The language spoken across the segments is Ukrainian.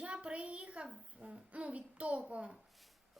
я приїхав е, ну, від того.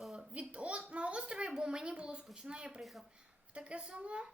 е, Від на острові, бо мені було скучно. Я приїхав в таке село.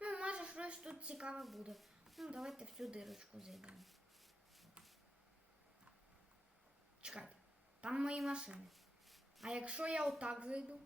Ну, може, щось тут цікаве буде. Ну, давайте всю дирочку зайдемо. Чекайте, там мої машини. А якщо я отак зайду?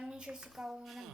Там нічого цікавого немає.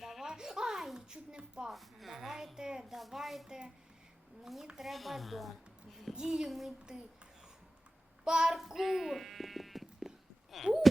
Давай. Ай, чуть не впав. Давайте, давайте. Мені треба дом. В йти. Паркур. У!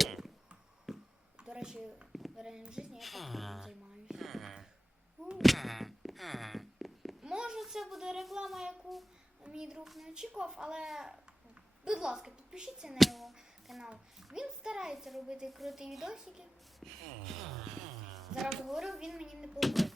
До речі, в реальній житті я таким займаюся. Може, це буде реклама, яку мій друг не очікував, але будь ласка, підпишіться на його канал. Він старається робити круті відосики. Зараз говорю, він мені не платить.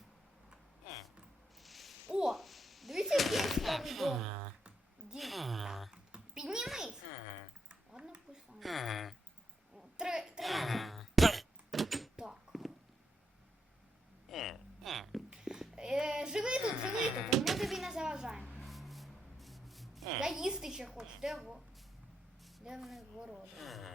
О! Дивіться, який я цікавий дом. Дім. Піднімись. Ладно, пусть вам.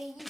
Ukraine.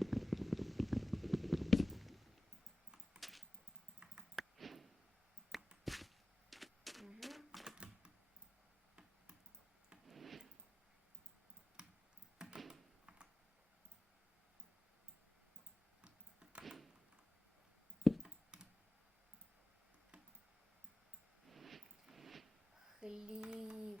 Хліб.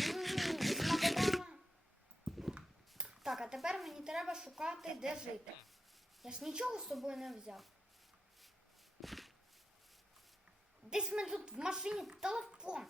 М, смакота. Так, а тепер мені треба шукати, де жити. Я ж нічого з собою не взяв. Десь в мене тут в машині телефон.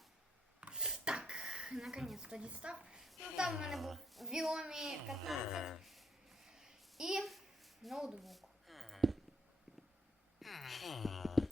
Так, наконець-то дістав. Ну там в мене був Xiaomi 15 і ноутбук.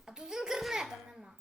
А тут інтернету нема.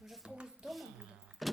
Може в когось вдома буде?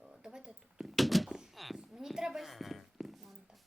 О, давайте тут. Мені треба. Ладно, так.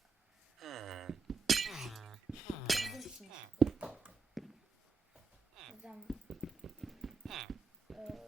Зручніше. Зам... Е,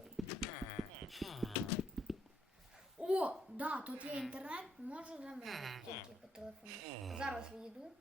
О, да, тут є інтернет, можу замовити тільки по телефону. Зараз відійду.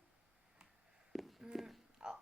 М, а.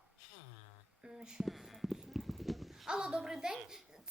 Алло, добрий день.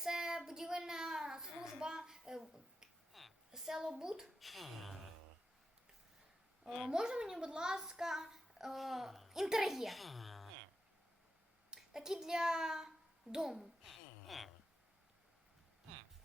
Це будівельна служба е, село Буд. Е, Можна мені, будь ласка, е, інтер'єр? Такий для дому.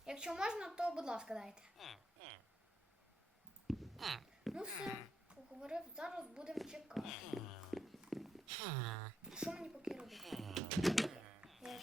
Якщо можна, то будь ласка, дайте. Ну все, поговорив, зараз будемо чекати. Що мені поки робити? Я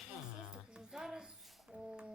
схожу.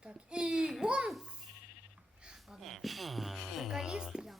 Так, і вон! Ладно, приколіст я.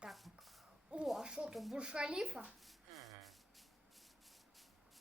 Так. О, а що тут, Бурж-Халіфа?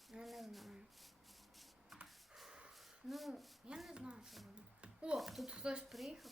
Я не знаю. Ну, я не знаю, що робити. О, тут хтось приїхав.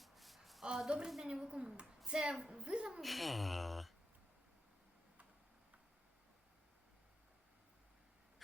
А, добрий день, а ви кому? Це ви замовили?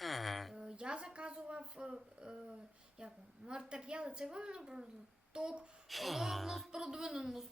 Е, Я заказував е, е, як, матеріали, це ви мені продали? Так, у нас продвинена,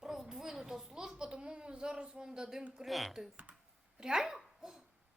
продвинута служба, тому ми зараз вам дадим креатив. Реально?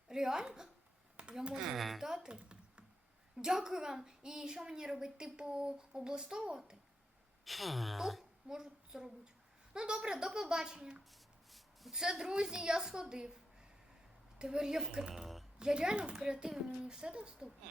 Реально? Я можу віддати? Дякую вам. І що мені робити? Типу, облаштовувати? Тут можу зробити. Ну добре, до побачення. Це, друзі, я сходив. Тепер я в кре- Я реально в креативі мені все доступно.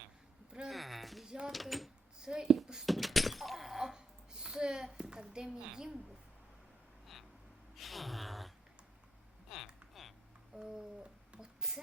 Добре, взяти це і поступити. Все. Так, де мій дім був? Е, Оце?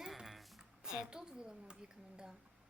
Це тут вилимо вікна, да.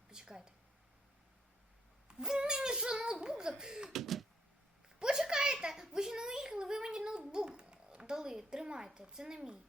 Почекайте. Мені що ноутбук за... Почекайте! Ви ще не уїхали, ви мені ноутбук дали. Тримайте, це не мій.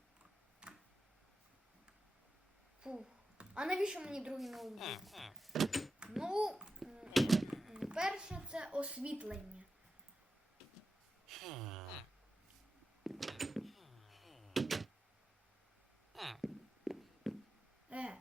Фух. А навіщо мені другий ноутбук? Ну, перше це освітлення. Е.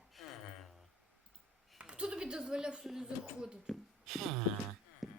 Хто тобі дозволяв сюди заходити?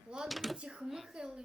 Ладно, ці хмихали.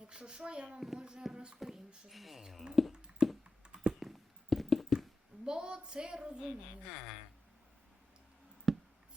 Якщо що, я вам може розповім, що хмих. Бо це я розумію.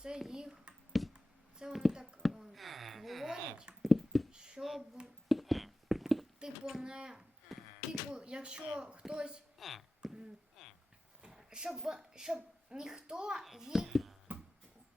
Це їх. Це вони так е, говорять, щоб типу не. Типу, якщо хтось. Щоб, щоб ніхто їх.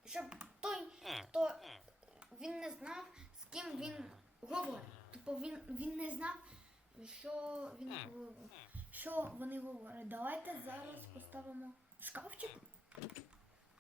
Щоб той, хто він не знав, з ким він говорить. Тобто він, він не знав, що він. Що вони говорять? Давайте зараз поставимо шкафчик.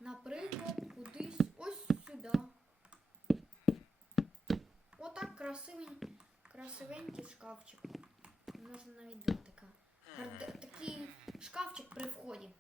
Наприклад, кудись ось сюди. Отак красивень, красивенький шкафчик. Можна навіть дати така. Такий шкафчик при вході.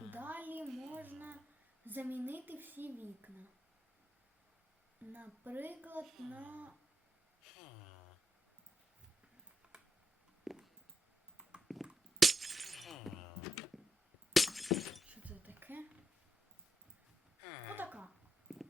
Далі можна замінити всі вікна. Наприклад, на. Що це таке? Отака.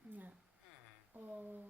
Ні. О,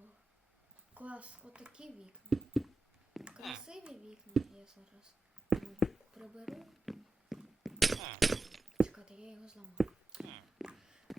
клас, отакі вікна. Красиві вікна. Я зараз приберу. Чекайте, я його зламав.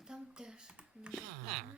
Там теж не забуваємо.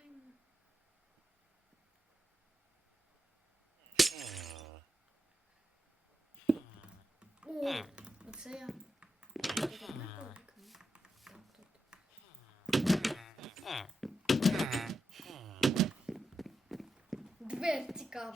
О, оце я. перемикав вікно. Так, тут. Двер цікава.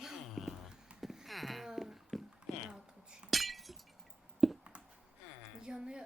Я не.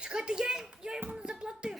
Чекайте, я, я йому не заплатив.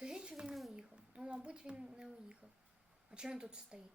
Скажіть, що він не уїхав. Ну, мабуть, він не уїхав. А чого він тут стоїть?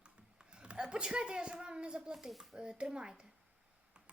Е, Почекайте, я ж вам не заплатив. Е, Тримайте.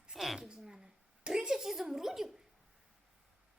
Скільки з мене? 30 ізумрудів?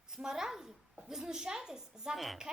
Смарагдів? Ви знущаєтесь за таке?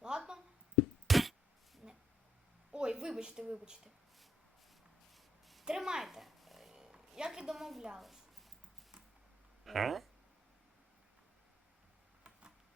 Ладно. Не. Ой, вибачте, вибачте. Тримайте. Е, Як і домовлялись.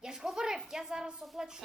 Я ж говорив, я зараз оплачу.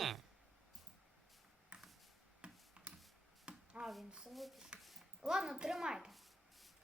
А, він в село. Ладно, тримайте.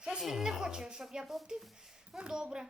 Щось він не хоче, щоб я платив. Ну добре.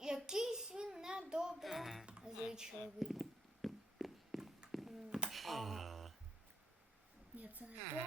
Якийсь він недоброзичливий. М, а, Ні, це не то.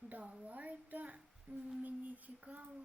Давайте. Мені цікаво.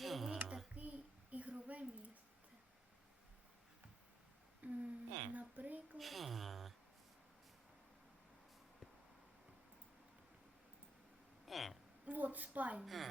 Зробіть таке ігрове місце. Наприклад. Вот спальня.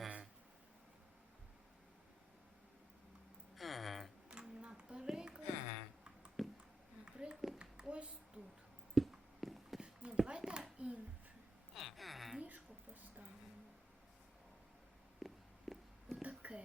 Наприклад, ось тут. Ні, давайте інше. Ліжко поставимо. Отаке.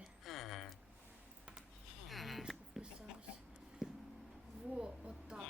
Ліжко вписалося. Во, отак.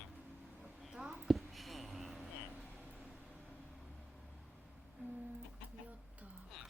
Отак. М, І отак.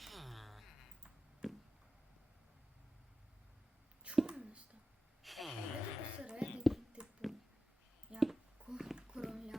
Чому не став? Десь посередині, типу, як ко- короля.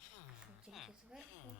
Що тільки зверху.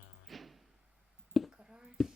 Краще.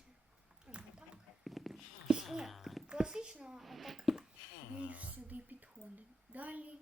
Ні, класично, отак більш сюди підходить. Далі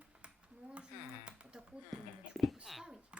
таку тумбочку поставити,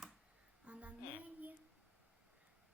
а на неї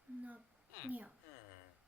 на. Ні,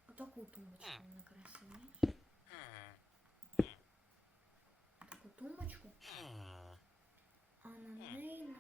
отаку тумбочку на красиві. Таку тумбочку, а на неї.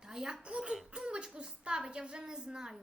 Та яку тут тумбочку ставить, я вже не знаю.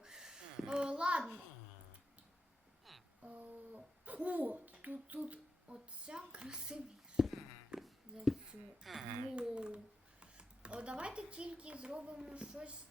О, ладно. О, о, тут, тут оця красивіша. За цю. О, давайте тільки зробимо щось.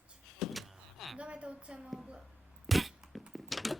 Давайте оце ми обла...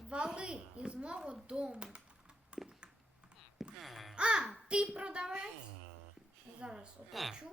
Вали із мого дому. А, ти продавець? Зараз оплачу.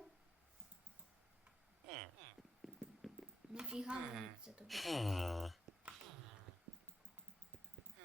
Нафіга мені це тобі?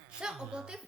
Все, оплатив.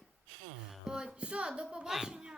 О, все, до побачення.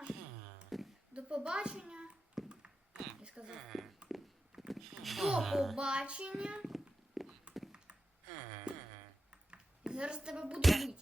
До побачення. Я сказав. До побачення. Зараз тебе буду бити.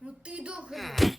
Ну ти догадайся.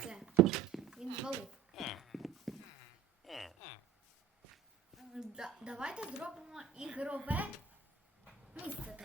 Все. Він звалив. М, Да, давайте зробимо ігрове місце.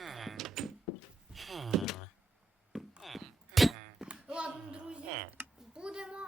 Ладно, друзі, будемо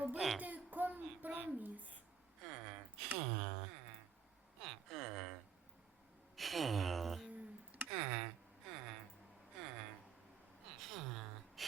робити компроміс. М,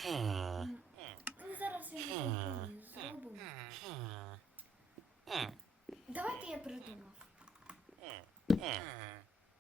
м, Ну, зараз я компроміс зробимо. Давайте я придумав.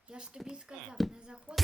Я ж тобі сказав, не заходь.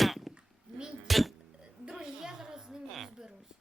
в Мій... дім. Друзі, я зараз з ним розберусь.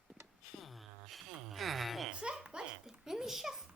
Все, бачите, він іщез.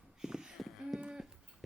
М,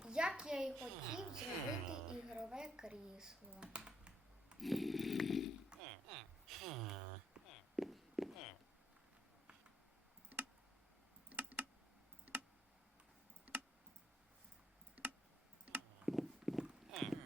Як я і хотів зробити ігрове крісло.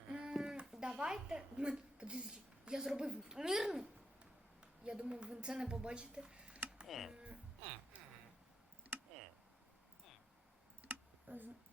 М, Давайте. Подожди, я зробив мирний. Я думав, ви це не побачите.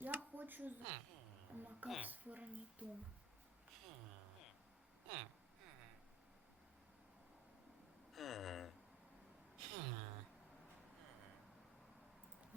Я хочу з макав з фурнітуром.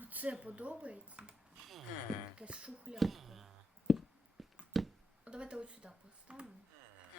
Оце подобається. Таке. О, Давайте ось сюди поставимо.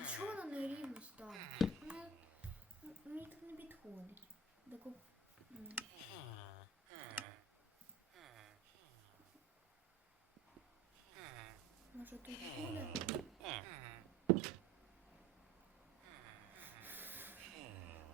А чого воно не рівно ставить? Ну, м- мені так не підходить. Таку... Може тут буде?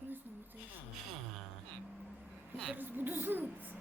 Не знаю, це що. Я зараз буду злитися.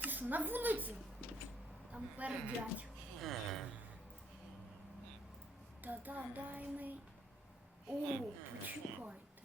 Ти що, на вулиці? Там пердять. Та-да, дай ми. О, почекайте.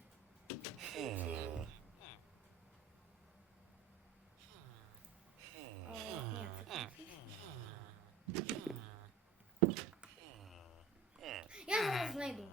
Я зараз знайду.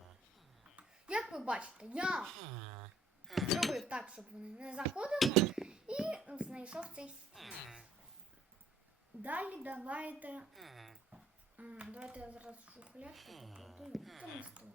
Як ви бачите, я зробив так, щоб вони не заходили і знайшов цей стіл. Далі давайте. м, Давайте я зараз шухлядку покладу. Та на стол.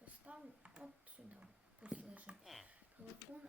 Поставлю от сюди. Пусть лежить. Телефон.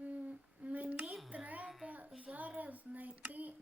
М, Мені треба зараз знайти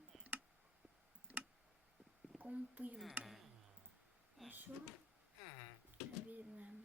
комп'ютер. А що? Візьмемо.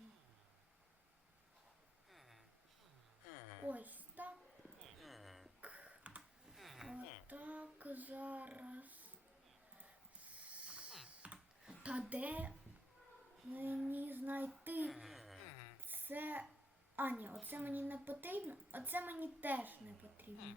Ось зараз. Та де мені знайти це. А, ні, оце мені не потрібно, оце мені теж не потрібно.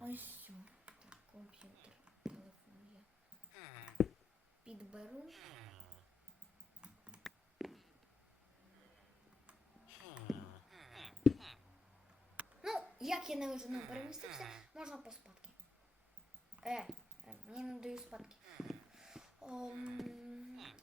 Ось все. Комп'ютер, телефон є. Підберу. Ну, як я не вже не ну, перемістився, можна поспати е, мені не дають спадки. Ом,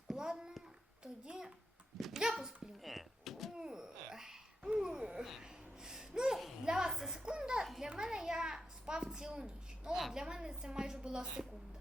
ладно, тоді я посплю. Ну, для вас це секунда, для мене я спав цілу ніч. Ну, для мене це майже була секунда.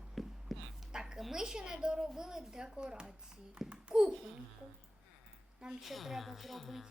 Так, ми ще не доробили декорації. Кухоньку. Нам ще треба зробити.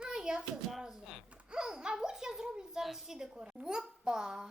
Ну, я це зараз зроблю. Ну, мабуть, я зроблю зараз всі декорації. Опа!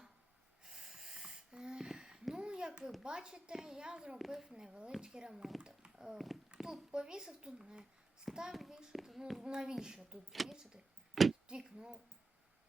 Ну, як ви бачите, я зробив невеличкий ремонт. Е, Тут повісив, тут не став вішати. Ну, навіщо тут вішати? Тут вікно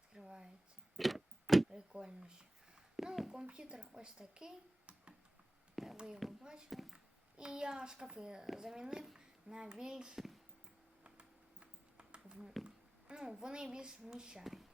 відкривається. Прикольно ще. Ну, комп'ютер ось такий. Ви його бачили. І я шкафи замінив на більш. Ну, вони більш вміщають.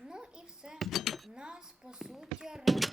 Ну і все. У нас по суті ре-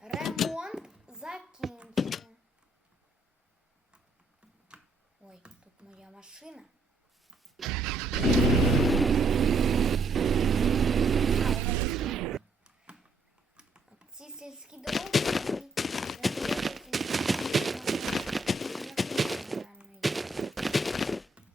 ремонт закінчено. Ой, тут моя машина. Ці сільські дороги,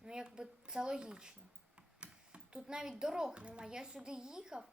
Ну, якби це логічно. Тут навіть дорог немає. Я сюди їхав.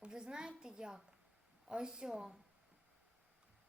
Ви знаєте як? Ось о.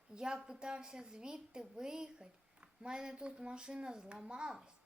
Я питався звідти виїхати. У мене тут машина зламалась.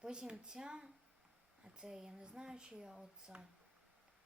Потім ця. А це я не знаю, чи я оця.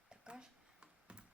Така ж.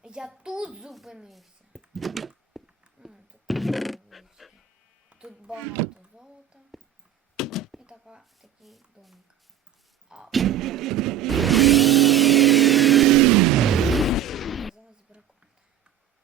Я тут зупинився. М, Тут, тут багато золота. І така, такий домик. А.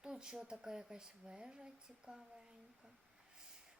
Тут ще така якась вежа цікавенька.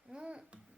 Ну,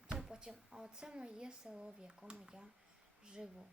це потім. А оце моє село, в якому я живу.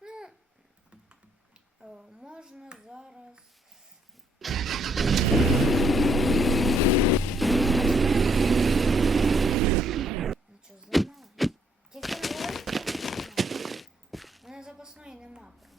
Ну, е, можна зараз. Ну що, зламала? Тільки не говори, У мене запасної нема просто.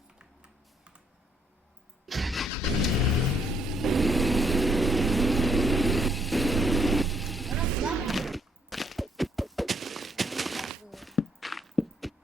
Вона зламала.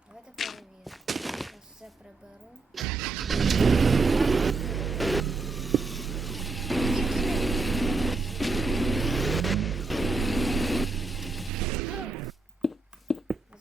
Давайте перевіримо. Зараз все приберу.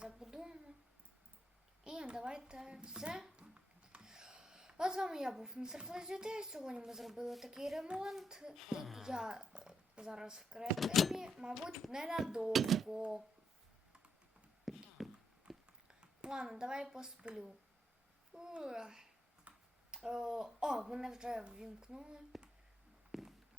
Забудуємо. І давайте все. А з вами я був містер Флезюте. Сьогодні ми зробили такий ремонт. Я е, зараз в креативі, мабуть, ненадовго. Ладно, давай посплю. О, о, мене вже ввімкнули.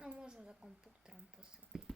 Ну, можу за комп'ютером посидіти.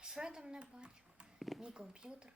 Що я там не бачу? Мій комп'ютер.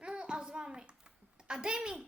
Ну, а з вами. А де мій.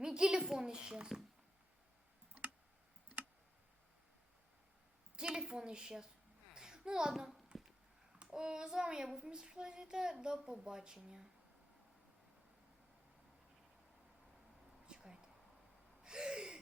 Мій телефон исчез. Телефон исчез. Ну ладно. З вами я був містер Флазіте. До побачення. Чекайте.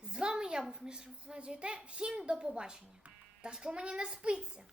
З вами я був містер Флазіте. Всім до побачення. Та що мені не спиться?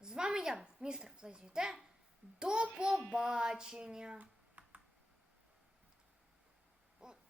З вами я був містер Флазіте. До побачення.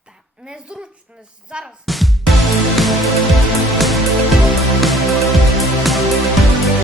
Так, незручно зараз.